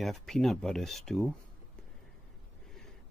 We have peanut butter stew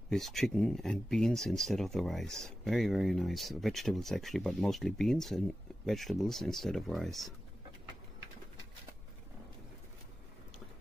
with chicken and beans instead of the rice. Very, very nice. Vegetables actually, but mostly beans and vegetables instead of rice.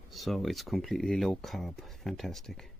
So it's completely low carb. Fantastic.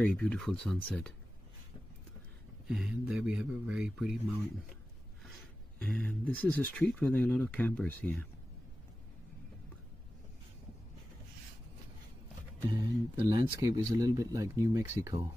Very beautiful sunset. And there we have a very pretty mountain. And this is a street where there are a lot of campers here. And the landscape is a little bit like New Mexico.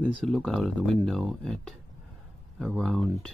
There's a look out of the window at around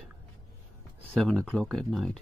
7 o'clock at night.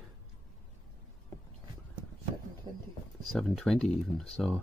7.20. 7.20 even, so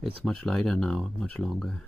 it's much lighter now, much longer.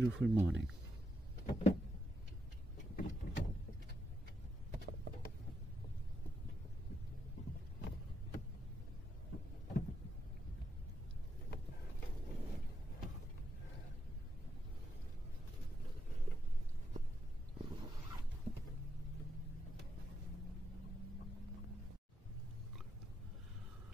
Beautiful morning.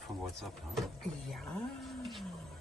From WhatsApp, huh? Ja,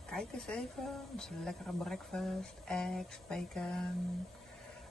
kijk eens even. Onze lekkere breakfast. Eggs, bacon,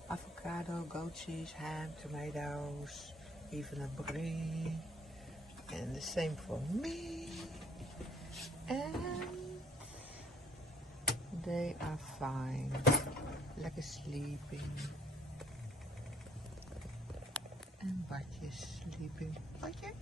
avocado, goat cheese, ham, tomatoes, even a brie. And the same for me. And they are fine. Lekker sleeping. En Badje sleeping. Badje?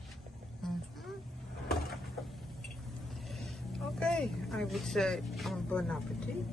Okay, I would say um, bon appetit.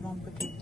Bon appetit.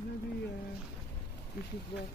Maybe uh, we should walk.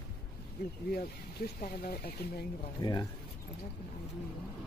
We, we are just parallel at the main road. Yeah. I have an idea.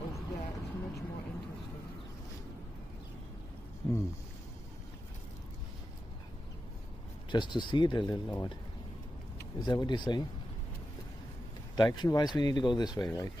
That it over much more interesting. Hmm. Just to see it a little odd. Is that what you're saying? Direction wise, we need to go this way, right?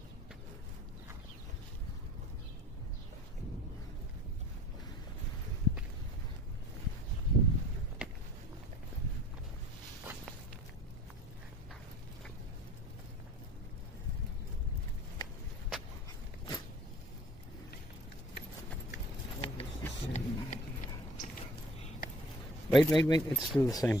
Wait, wait, wait. It's still the same.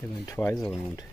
They went twice around.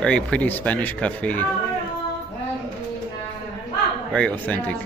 Very pretty Spanish cafe. Very authentic.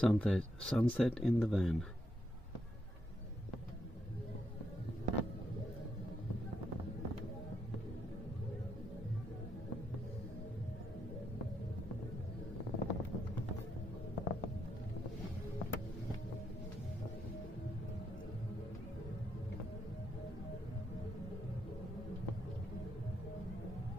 Sunset, sunset in the van.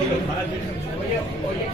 Oye, oye,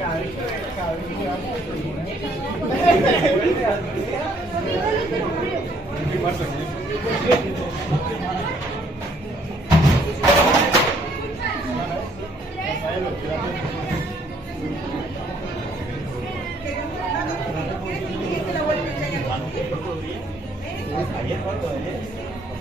Ayer cuando ayer,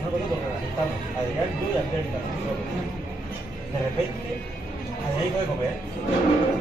no me acuerdo estamos, Adrián, tú y Alberta, de repente Adrián hizo de comer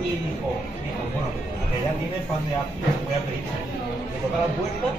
y dijo, dijo, bueno, Adrián tiene pan de apio, voy a pedir. Le toca la puerta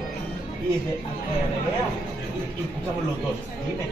y dice, eh, Andrea, y, y escuchamos los dos, dime.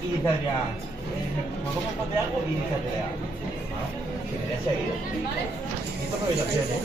Y dice Adrián, eh, ¿me tomas pan de algo? Y dice ah, que Andrea se ha ido. Y esto no hay opción, ¿eh?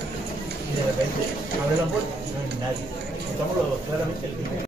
Y de repente abre la puerta y no hay nadie. Estamos los dos claramente el mismo.